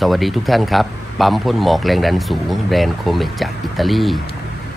สวัสดีทุกท่านครับ ปั๊มพ่นหมอกแรงดันสูง แบรนด์ Comet จากอิตาลี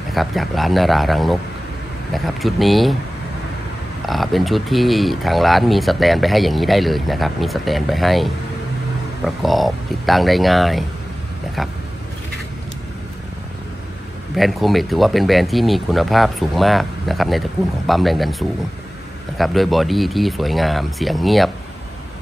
นะครับจากร้านณรารังนกนะครับชุดนี้เป็นชุดที่ทางร้านมี stand ไปให้อย่างนี้ได้เลยนะครับ มี stand ไปให้ประกอบติดตั้งได้ง่ายนะครับแบรนด์ Comet ถือว่าเป็นแบรนด์ที่มีคุณภาพสูงมากนะครับในตระกูลของปั๊มแรงดันสูงนะครับด้วย body ที่สวยงามเสียงเงียบ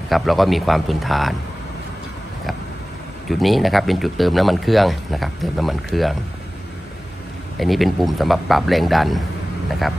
นะครับแล้วก็มีความทนทาน จุดนี้นะครับเป็นจุดเติมน้ำมันเครื่องนะครับ เติมน้ำมันเครื่อง อันนี้เป็นปุ่มสำหรับปรับแรงดันนะครับ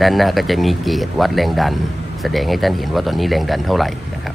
ด้านหน้าก็จะมีเกจวัดแรงดัน แสดงให้ท่านเห็นว่าตอนนี้แรงดันเท่าไหร่นะครับ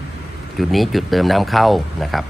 จุดนี้จุดเติมน้ำเข้านะครับ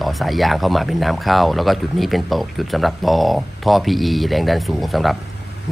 ต่อสายยางเข้ามาเป็นน้ำเข้า แล้วก็จุดนี้เป็นตะจุดสำหรับต่อท่อ PE แรงดันสูงสำหรับ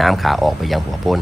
น้ำขาออกไปยังหัวพ่น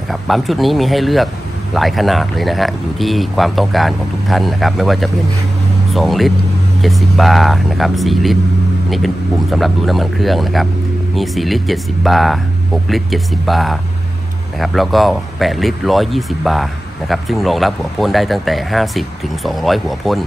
นะครับปั๊มชุดนี้มีให้เลือกหลายขนาดเลยนะฮะอยู่ที่ความต้องการของทุกท่านนะครับ ไม่ว่าจะเป็น 2 ลิตร 70 บาร์นะครับ 4 ลิตร นี่เป็นปุ่มสำหรับดูน้ำมันเครื่องนะครับ มี 4 ลิตร 70 บาร์ 6 ลิตร 70 บาร์นะครับ แล้วก็ 8 ลิตร 120 บาร์นะครับ ซึ่งรองรับหัวพ่นได้ตั้งแต่ 50 ถึง 200 หัวพ่น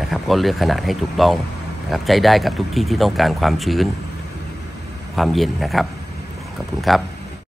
นะครับ ก็เลือกขนาดให้ถูกต้องนะครับ ใช้ได้กับทุกที่ที่ต้องการความชื้น ความเย็นนะครับ ขอบคุณครับ